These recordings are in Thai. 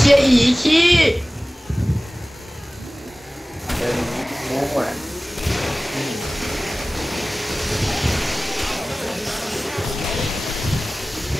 เชียอีขี้เดินโม้หมดอะ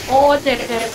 โอ้เจ็บเจ็บ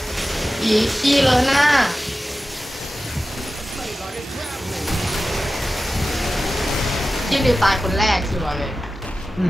อีขี้เลยหน้าที่ริวตายคนแรกชัวร์เลยโอ้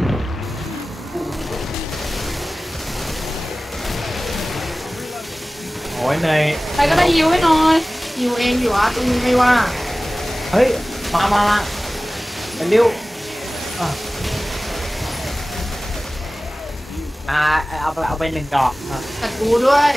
ยเนยใครก็ได้ยิวให้หน่อยอยู่เองอยู่อะตรงนี้ไม่ว่า เฮ้ยมามามาเป็นริ้วอะอ่าเอาไปเอาไปหนึ่งดอกอะแต่กูด้วย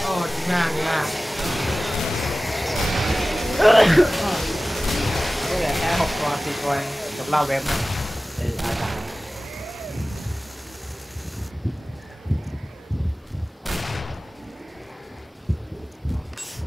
โอ้ดีมากดีมากเหลือแค่หกตัวสี่ตัวเองกับเหล่าเว็บนะเอออาจารย์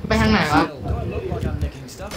ไปทางไหนวะ Do I look like I'm nicking stuff?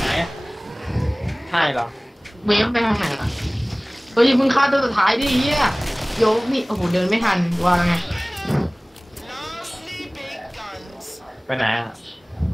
ไหนอะใช่เหรอ เวฟไปทางไหนวะเฮ้ยอย่าเพิ่งฆ่าตัวสุดท้ายดิเฮียโยกนี่โอ้โหเดินไม่ทันว่าไงไปไหนอะ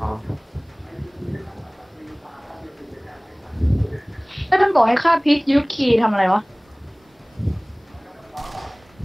อ๋อแล้วมันบอกให้ค่าพีทยุคคีทำอะไรวะ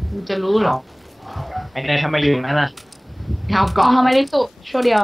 กูจะรู้เหรอไอ้เนยทำไมอยู่อย่างนั้นอะ เอากก่อองนทำไมได้สุโชว์เดียว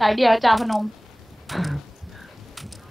สายเดียวจาพนม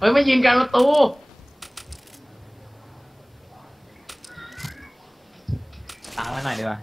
เฮ้ยมายืนกันประตูตามมาหน่อยดีกว่า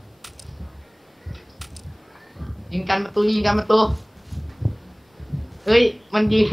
ยิงกันประตูยิงกันประตูเฮ้ยมันยิง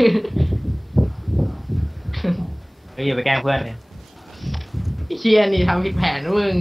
เฮ้ยอย่าไปแกล้งเพื่อนเนี่ยไอ้เชียนี่ทำผิดแผนนะมึง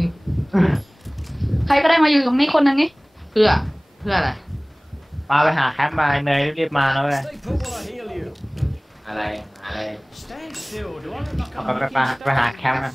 ใครก็ได้มาอยู่ตรงนี้คนหนึงนี่เพื่อเพื่ออะไร มาไปหาแคมป์มาไอ้เนยรีบๆมานะเว้ย อะไรอะไร Stand still. Do I look like เอา I'm ไปไป nicking ไปไปหาแคมป์กัน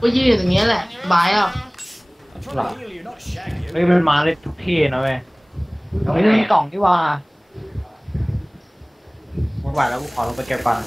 ก็ยืนอยู่ตรงนี้แหละบายอะ I'm trying to heal you, not shag you. เฮ้ยมันมาเลยทุกที่นะเว้ยเฮ้ยมีกล่องที่ว่าไม่ไหวแล้วกูขอลงไปเก็บก่อน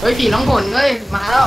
เฮ้ยผีน้องผลเฮ้ยมาแล้ว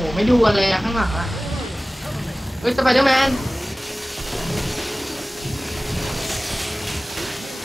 โอ้ไม่ดูกันเลยอะข้างหลังอะเฮ้ยสไปเดอร์แมน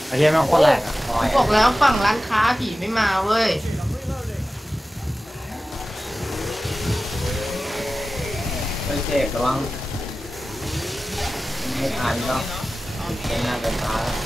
ไอ้เหี้ยแม่งโคตรแหลกอะปล่อยบอกแล้วฝั่งร้านค้าผีไม่มาเว้ยเฮ้ยเจ็บระวังไม่ทันแล้วเป็นหน้าเป็นตาแล้ว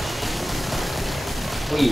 อุ้ย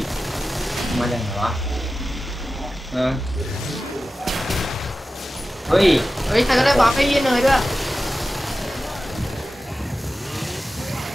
มาจากไหนวะเออ เฮ้ย เฮ้ยใครก็ได้บัฟให้ยี่เนยด้วย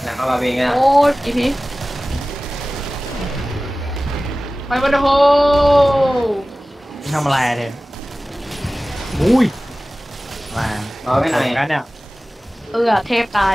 หนักเข้ามาเองอะโอ้ยอีพีไปวันโฮมึงทำอะไรอะเทนอุ้ยมาเอาไม่หน่อยกันเนี่ยเออเทพตาย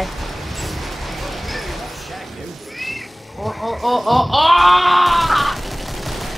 โอ้โอ้โอ้โอ้โอ้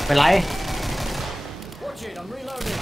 เป็นไร Watch it. I'm reloading.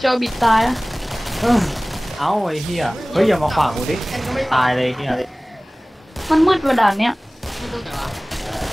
เจอบิดตายอะ เออเอาไอ้เหี้ยเฮ้ยอย่ามาขวางกูดิแอนก็ไม่ตายเลยไอ้เหี้ยมันมืดกระดานเนี้ยไม่ต้องแต่ว่า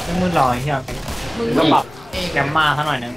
ไม่มืดหรอกไอ้เหี้ยมึงก็ปรับเองแกมมาซะหน่อยนึง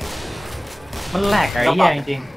มันแหลกอะไอ้เหี้ยจริงๆ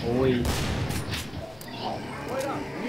โอ้ย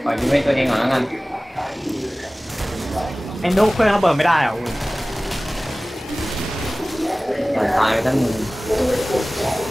ปล่อยยิงให้ตัวเองก่อนแล้วกันไอ้นุ๊กเพื่อนเขาเบิร์ไม่ได้อะอุ้ย ปล่ตายไปตั้งมึง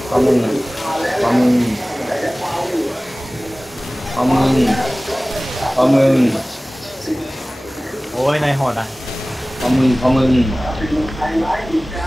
เพราะมึงเพราะมึงเพราะมึงเพราะมึงโอ้ยนายโหดอะเพราะมึงเพราะมึง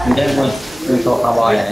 มึงจะเป็นเป็นโซคาร์บอยอะไร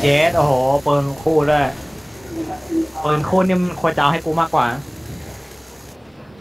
เจสโอ้โหปืนคู่ด้วยปืนคู่นี่มันควรจะเอาให้กูมากกว่า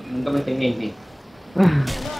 มึงก็ไม่เป็นเองสิ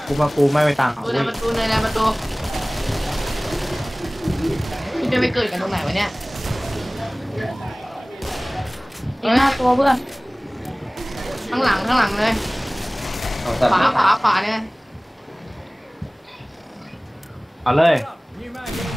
กูมากูไม่ไปต่างประอุ้ตูในยประตูในในประตู พี่จะไปเกิดกันตรงไหนวะเนี่ยอีกหน้าตัวเพื่อนข้างหลังข้างหลังเลยเอาสัตว์ขวาขวาขวาเนี่ยเอาเลย New mag in.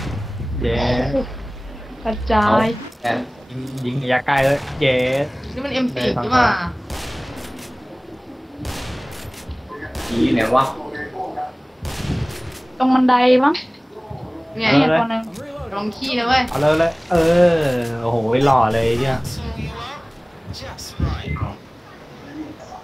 เจสกระจาเอายแค่ยิงยิงระยะไกลเลยเจสนี่มัน M4 ใช่ป่ะผีอยู่ไหนวะตรงบันไดมั้ง ไงนี่ตัวหนึง I'm ล reloading. องขี้นะเว้ย เอาเลยเลยเออ โอ้โหหล่อเลยเนี่ย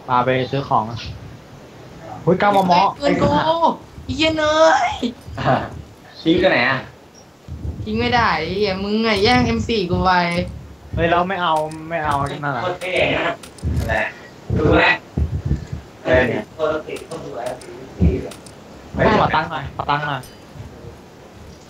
มาไปซื้อของหุ้ยก้าวมอมอเกินกูไอ้เหี้ยเนยทิ้งกันไหนอะทิ้งไม่ได้ไอ้เหี้ยมึงไงแย่ง M4 กูไปเฮ้ยเราไม่เอาไม่เอานั่นแหละโคตรเท่นะนั่นแหละดูแลเออเนี่ยเฮ้ยขอตังค์หน่อยขอตังค์หน่อยเ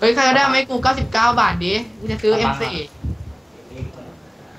ฮ้ยใครก็ได้เอาไหมกู99บาทดิ กูจะซื้อ M4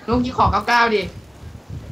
ลูกยี่ขอ99ดิ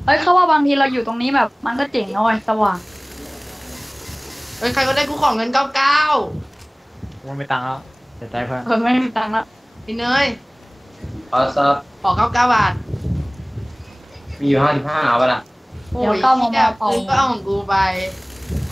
เอ้ยเขาว่าบางทีเราอยู่ตรงนี้แบบ มันก็เจ๋งนะเว้ยสว่างเฮ้ยใครก็ได้กูขอเงิน99กูไม่มีตังค์แล้วเสียใจเพื่อนเออไม่มีตังค์ละไอ้เนยขอซับขอ99บาท มีอยู่ห้าสิบห้าเอาไปละโอ้ยที่แดปืนก็เอาของกูไป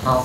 เอา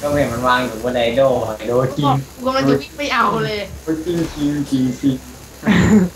ก็เห็นมันวางอยู่บนไดโดไดโดจริงกูกำลังจะวิ่งไปเอาเลยจริงจริงจริงจริง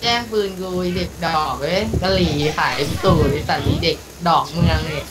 แย่งปืนกูไอ้เด็กดอกเว้ยกะหรี่ขายพิตูดไอ้สัตว์ไอ้เด็กดอกเมืองเนี่ย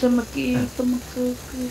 สมกี้สมกี้คือ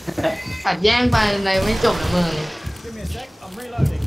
สัตว์แย่งไปอะไรไม่จบนะมึง Give me a sec. I'm reloading.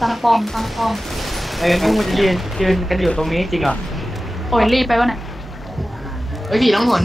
ตั้งป้อมตั้งป้อมเอ้ยพวกมึงจะยืนยืนกันอยู่ตรงนี้จริงเหรอโอ้ยรีบไปวะเนี่ยเฮ้ยผีต้องหน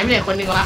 ายไปไหนคนหนึ่งวะ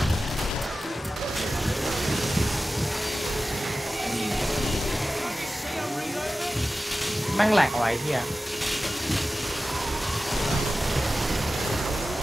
แม่งแหลกเอาไว้เที่ย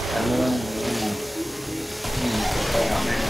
แต่มึงอืมอืมไปเอาแม่ง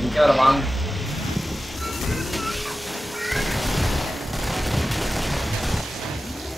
มีเจ้าระวัง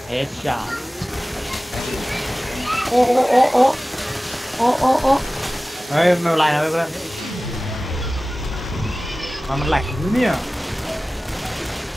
เฮดช็อต โอ้โอ้โอ้โอ้โอ้โอ้โอ้เฮ้ยไม่เป็นไรนะเพื่อนมันมันแหลกอยู่เนี่ย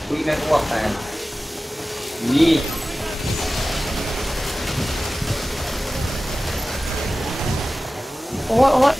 คุยแม่งอ้วกแต่นี่โอ้ยโอ้ย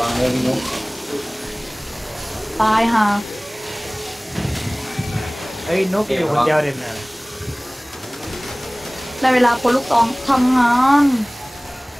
วางเลยพี่นุ๊กตายห่าเฮ้ยนุ๊กอยู่คนเดียวเด่นเลย ได้เวลาคนลูกตองทำงาน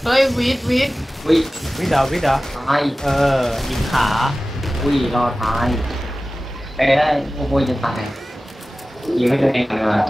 เฮ้ยวิทวิทอุ้ยวิดเดอวิดเดอตายเออยิงขาอุ้ยรอตายไปได้โอ้โหจะตายยิงให้ตัวเองเลย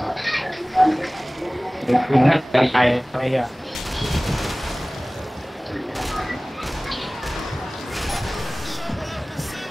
ยิงให้ไกลไกลไอ้เหี้ย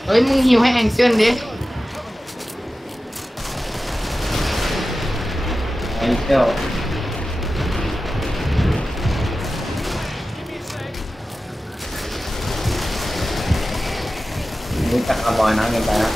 เฮ้ยมึงหิวให้แองเจิลดิไอ้เจ้า รู้จักอาบอยนะเงินไปนะ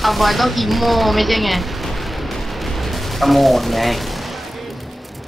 คาร์บอยต้องอิโมไม่ใช่ไงขโมยไง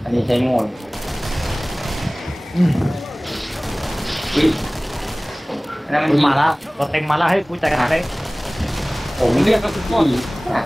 อันนี้ใช้โงนอืมอุ้ยอันนั้นมันกูยิงมาแล้วตัวเต็งมาแล้วให้กูจัดการได้ผมเรียกก็คือพี่อะ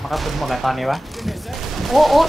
มันก็เป็นหมดแล้วตอนนี้วะ Give me a sec. โอ้โอ้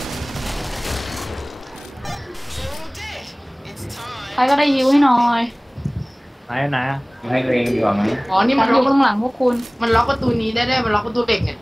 ใครก็ได้ฮิวให้หน่อย ไหนไหนอะยิงให้ตัวเองดีกว่าไหมอ๋อ นี่มัมันนอล็อยู่กข้างหลังพวกคุณ มันล็อกประตูนี้ได้ด้วยมันล็อกประตูเหล็กเนี่ย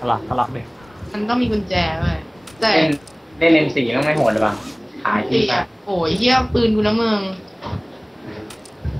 สลับสลับดิมันต้องมีกุญแจเว้ยแต่เล่นเล่นเอ็มสี่ต้องไม่โหดหรือเปล่าขายทิ้ตีงไปอะโอ้ยเฮียปืนกูนะมึง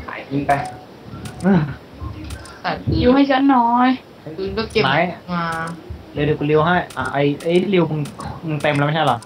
ขายทิ้งไปแต่ฮิวให้ฉันหน่อย ปืนก็เก็บไหนมาเดี๋ยวเดี๋ยวกูเลี้ยวให้อะไอ้ไอ้เลี้ยวมึงมึงเต็มแล้วไม่ใช่เหรอ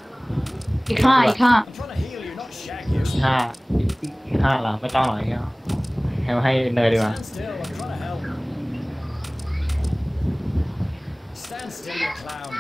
อีกห้าอีกห้า I'm trying to heal ห้าอีกห้าเหรอไม่ต้องหรอกอีกห้าให้ให้เนยดีกว่า Stand still. I'm trying to help. Stand still, you clown.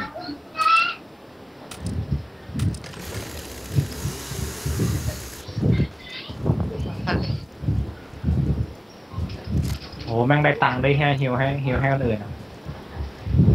โอ้แม่งได้ตังค์ได้แค่ฮิวให้ฮิวให้คนอื่นอะ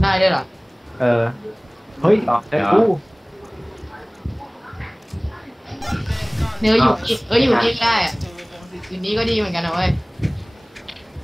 ได้ด้วยเหรอ เออ เฮ้ยเดี๋ยวกู เนื้ออยู่ที่เอ้ยอยู่ที่ได้อะอยู่นี้ก็ดีเหมือนกันนะเว้ย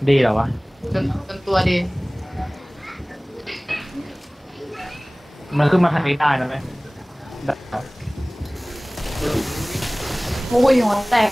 ดีเหรอวะจนจนตัวดี มันขึ้นมาทางนี้ได้นะไหมได้โอ้ยหัวแตก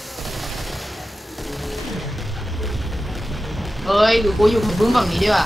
อ้ยอยู่กูอยู่บึ้มฝั่งนี้ดีกว่า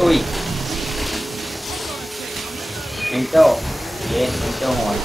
อุ้ยเอ็งโจ้เยสเอ็งโจ้หอย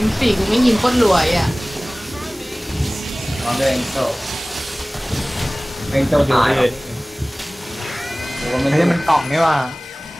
เป็นสี่กูไม่ยิงโคตรรวยอะพร้อมด้วยเอ็งโจ้เอ็งโจ้ดูตายดิผมก็ไม่อันนี้รู้มันกล่องนี่ว่ะ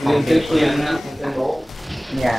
ลืมซื้อปืนนะเนี่ย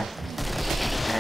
ไหน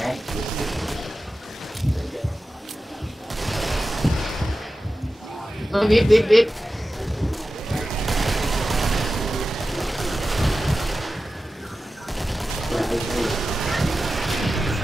เออวิบวิบวิบ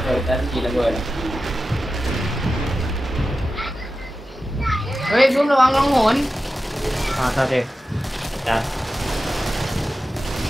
เปิดแล้วจีระเบิดเฮ้ ยบึ้มระวังลองหนอ่าเท่าเด็กจ้ะ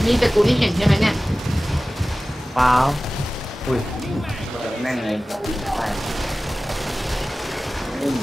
มีแต่กูที่เห็นใช่ไหมเนี่ยเปล่าอุ้ยเปิดแม่งเลยใช่อืม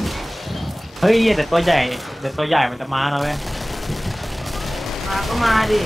เฮ้ยแต่ตัวใหญ่แต่ตัวใหญ่มันจะมาแล้วเว้ยมาก็มาดิ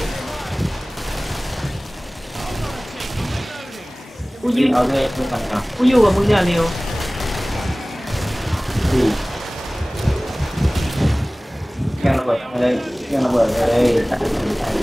กูยืนเอาเลยดูกันครับกูอยู่กับมึงเนี่ยเร็วดีเค รื่องระเบิดมาเลยเครื่องระเบิดมาเลย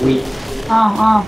อุ้ยอ้าวอ้าว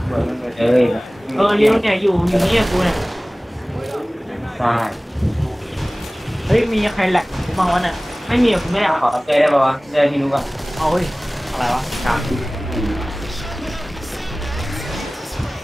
ระเบิดมันมาเลยเออเร็วเนี่ยอยู่อยู่นี่กับกูเนี่ยใช่เฮ้ยมีใครแหลกกูบ้างวะเนี่ยไม่มีกูไม่ได้ขอเจได้ป่าวะเจที่รู้ป่ะเอาเฮ้ยอะไรวะกา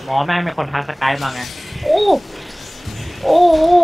หมอแม่งเป็นคนทักสกายมาไงโอ้โอ้โอ้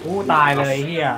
โอ้ตายเลยเฮีย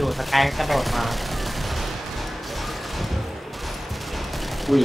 ดูสกายกระโดดมา อุ้ย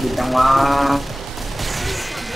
ดีจังวะ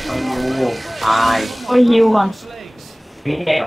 ต้องรู้ตายโอ้ยฮิวก่อน Slaves. พี่เอก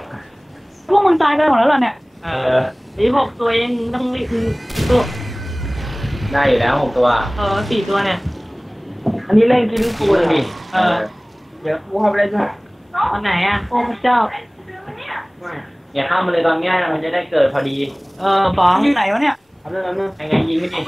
พวกมึงตายกันหมดแล้วเหรอเนี่ยเออนี่หกตัวเองต้องรีบตัวได้อยู่แล้วหกตัว เออสี่ตัวเนี่ย อันนี้เล่นกินลูกกูเลยดิเออ เดี๋ยวกูเข้าไปเล่นด้วยอันไหนอะ โอ้พระเจ้า อย่าเข้ามาเลยตอนเนี้ยมันจะได้เกิดพอดีเออฟ้องอยู่ไหนวะเนี่ยเอาเรื่องเอาเรื่องยังไงยิงไม่ดิ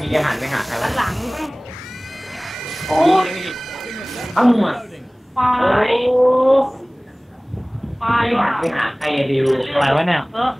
มีจะหันไปหาใครวะหลังโอ้ยิงไม่ดิเอ้ามึงอะปลาเอ้ยปลาไม่หันไปหาใครอะดิวอะไรวะเนี่ยเออ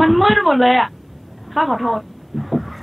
มันมืดหมดเลยอะข้าขอโทษ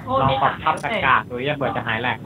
โทษลองนี่ปรับภาพอากาศดูยังเบิดจะหายแหลก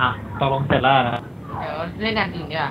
อะตกลงเสร็จแล้วนะเดี๋ยวเล่นอันอื่นดีกว่า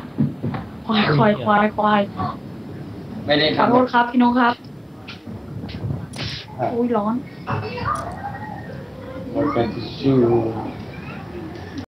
ควายควายควายควายไม่ได้ขอทำโทษครับ พี่นุ๊กครับอุ้ยร้อน มันเป็นชิว